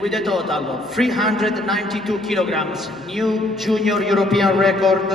With a total of 392 kilograms, new junior European record,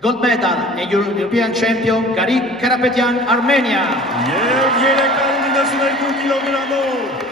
gold medal and European champion Karik Karapetyan, Armenia. Yeah, yeah, 92 kilogramos,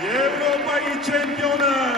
European champion.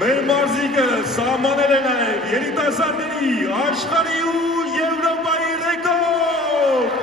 Մեր մարզիկը սահմանել է նաև երիտասարդների աշխարհի ու Եվրոպայի ռեկորդ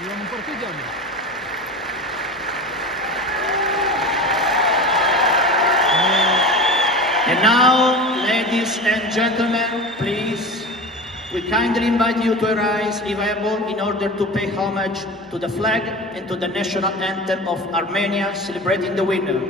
Io non partigiano. And now, ladies and gentlemen, please, we kindly invite you to arise, if able, in order to pay homage to the flag and to the national anthem of Armenia, celebrating the winner.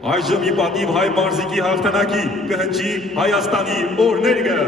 Այժմ ի պատիվ հայ մարզիկի հաղթանակի կհնչի Հայաստանի օրներգը